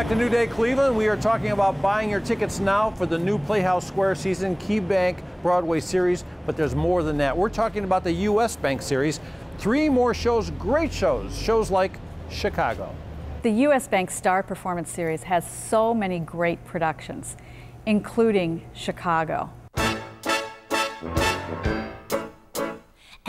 back to New Day Cleveland. We are talking about buying your tickets now for the new Playhouse Square season KeyBank Broadway series, but there's more than that. We're talking about the US Bank series. Three more shows, great shows, shows like Chicago. The US Bank Star Performance Series has so many great productions, including Chicago.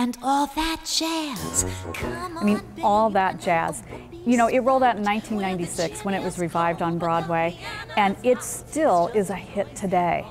And all that jazz. I mean, all that jazz. You know, it rolled out in 1996 when it was revived on Broadway, and it still is a hit today.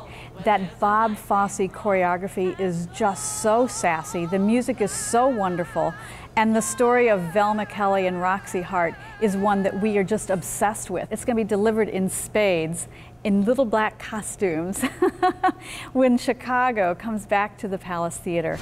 That Bob Fosse choreography is just so sassy. The music is so wonderful. And the story of Velma Kelly and Roxie Hart is one that we are just obsessed with. It's going to be delivered in spades in little black costumes when Chicago comes back to the Palace Theater.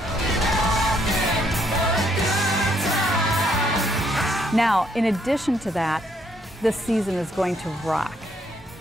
Now, in addition to that, this season is going to rock.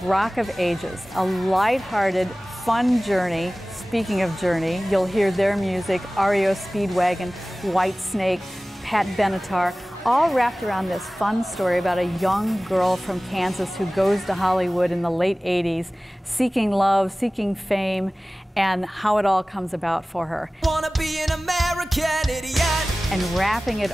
Rock of Ages, a light-hearted, fun journey. Speaking of journey, you'll hear their music, REO Speedwagon, Whitesnake, Pat Benatar, all wrapped around this fun story about a young girl from Kansas who goes to Hollywood in the late 80s, seeking love, seeking fame, and how it all comes about for her. Wanna be an American idiot. And wrapping it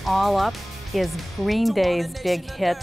all up is Green Day's big hit,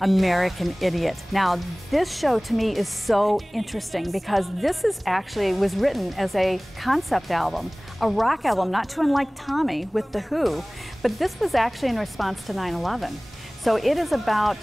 American Idiot. Now, this show to me is so interesting because this is actually was written as a concept album, a rock album, not too unlike Tommy with The Who, but this was actually in response to 9/11. So it is about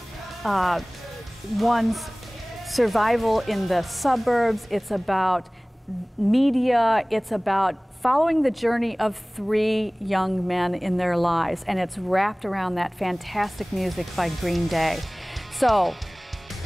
uh, one's survival in the suburbs. It's about media. It's about following the journey of three young men in their lives, and it's wrapped around that fantastic music by Green Day. So,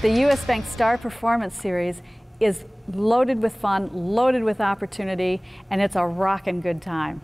the US Bank Star Performance Series is loaded with fun, loaded with opportunity, and it's a rockin' good time.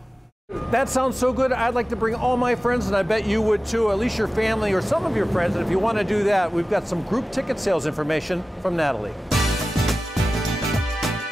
That sounds so good. I'd like to bring all my friends, and I bet you would too, at least your family or some of your friends. And if you want to do that, we've got some group ticket sales information from Natalie.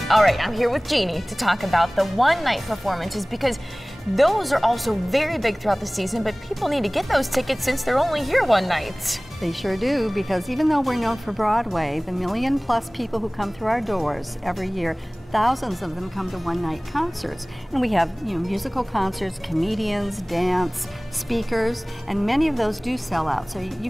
All right, I'm here with Jeannie to talk about the one night performances because those are also very big throughout the season, but people need to get those tickets since they're only here one night. They sure do, because even though we're known for Broadway, the million plus people who come through our doors every year, thousands of them come to one night concerts. And we have you know, musical concerts, comedians, dance, speakers, and many of those do sell out. So you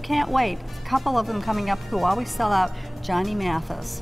can't wait. A couple of them coming up who always sell out Johnny Mathis,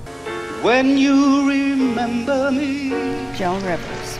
When you remember me. Joan Rivers,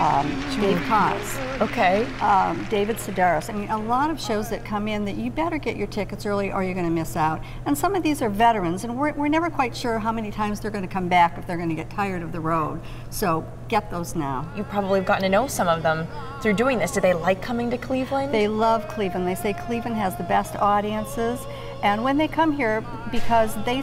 um, Dave Koz. Okay. um, David Sedaris. I mean, a lot of shows that come in that you better get your tickets early or you're going to miss out. And some of these are veterans, and we're, we're never quite sure how many times they're going to come back if they're going to get tired of the road. So get those now. You probably have gotten to know some of them through doing this. Do they like coming to Cleveland? They love Cleveland. They say Cleveland has the best audiences. And when they come here, because they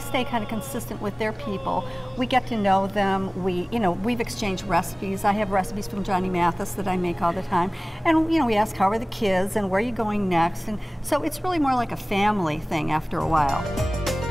stay kind of consistent with their people, we get to know them. We, you know, we've exchanged recipes. I have recipes from Johnny Mathis that I make all the time. And, you know, we ask how are the kids and where are you going next. And so it's really more like a family thing after a while.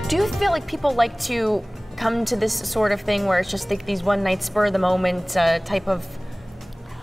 Do you feel like people like to come to this sort of thing where it's just like these one night spur of the moment uh, type of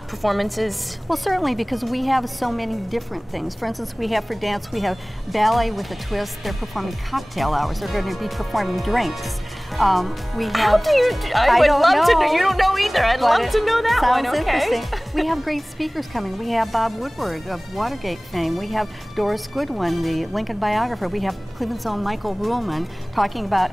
performances? Well, certainly because we have so many different things. For instance, we have for dance, we have ballet with a twist. They're performing cocktail hours. They're going to be performing drinks. Um, we have. How do you? I, I would don't love to know. know. You don't know either. I'd love to know that sounds one. Okay. Interesting. we have great speakers coming. We have Bob Woodward of Watergate fame. We have Doris Goodwin, the Lincoln biographer. We have Cleveland's own Michael Ruhlman talking about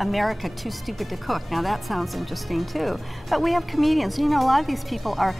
America too stupid to cook. Now that sounds interesting too. But we have comedians. You know, a lot of these people are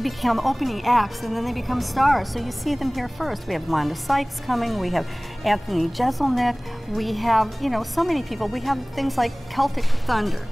become opening acts and then they become stars. So you see them here first. We have Wanda Sykes coming, we have Anthony Jeselnik, we have, you know, so many people. We have things like Celtic Thunder.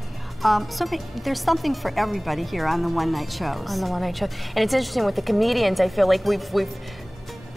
Um, so there's something for everybody here on the one night shows. on the one night show. And it's interesting with the comedians. I feel like we've we've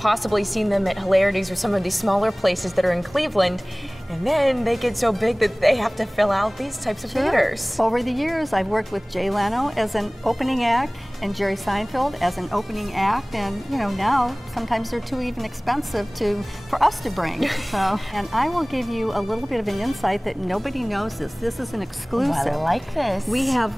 possibly seen them at Hilarities or some of these smaller places that are in Cleveland, and then they get so big that they have to fill out these types of theaters. Over the years, I've worked with Jay Leno as an opening act and Jerry Seinfeld as an opening act, and you know now sometimes they're too even expensive to for us to bring. so, and I will give you a little bit of an insight that nobody knows this. This is an exclusive. I like this. We have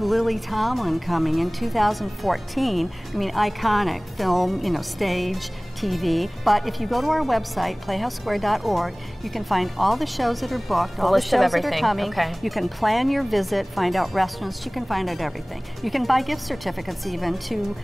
Lily Tomlin coming in 2014. I mean, iconic film, you know, stage, TV. But if you go to our website, playhousesquare.org, you can find all the shows that are booked, all the shows that are coming. okay. You can plan your visit, find out restaurants, you can find out everything. You can buy gift certificates even to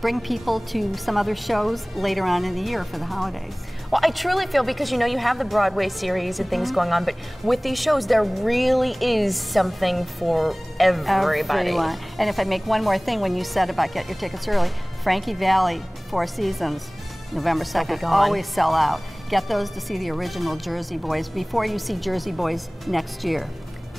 bring people to some other shows later on in the year for the holidays. Well, I truly feel because you know you have the Broadway series and Mm-hmm. things going on, but with these shows, there really is something for everybody. Everyone. And if I make one more thing, when you said about get your tickets early, Frankie Valli, Four Seasons, November 2nd, always sell out. Get those to see the original Jersey Boys before you see Jersey Boys next year.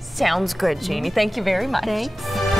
Sounds good, Jeannie. Mm-hmm. Thank you very much. Thanks.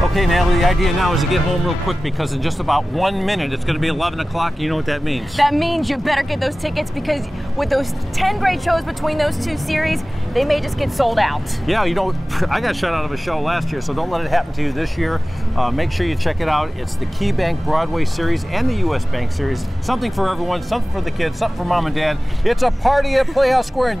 Okay, Natalie, the idea now is to get home real quick because in just about one minute it's going to be 11 o'clock. You know what that means. That means you better get those tickets because with those 10 great shows between those two series, they may just get sold out. Yeah, you know, I got shut out of a show last year, so don't let it happen to you this year. Uh, make sure you check it out. It's the Key Bank Broadway series and the U.S. Bank series. Something for everyone, something for the kids, something for mom and dad. It's a party at Playhouse Square, and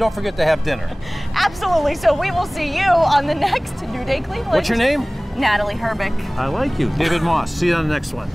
don't forget to have dinner. Absolutely. So we will see you on the next New Day Cleveland. What's your name? Natalie Herbick. I like you. David Moss. See you on the next one.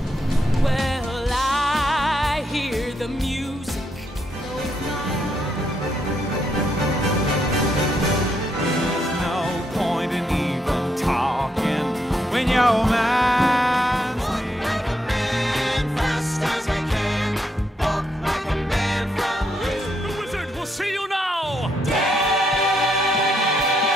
Well, I hear the music.